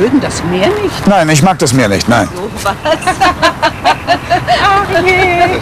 mögen das Meer nicht? Nein, ich mag das Meer nicht, nein.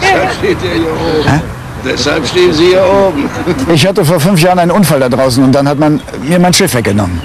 Deshalb steht er hier oben. Deshalb stehen Sie hier oben. Ich hatte vor fünf Jahren einen Unfall da draußen und dann hat man mir mein Schiff weggenommen.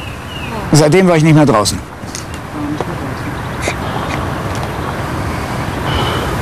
Seitdem war ich nicht mehr draußen.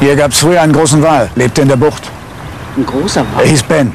Hier gab es früher einen großen Wal, lebte in der Bucht. Ein großer Er Wal. hieß Ben.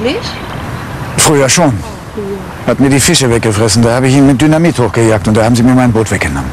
Wirklich? Früher schon. Hat mir die Fische weggefressen. Da habe ich ihn mit Dynamit hochgejagt und da haben sie mir mein Boot weggenommen.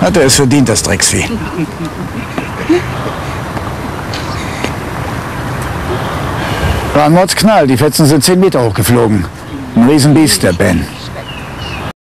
Hat er es verdient, das Drecksvieh. War ein Mordsknall. Die Fetzen sind zehn Meter hochgeflogen. Ein Riesenbiest, der Ben.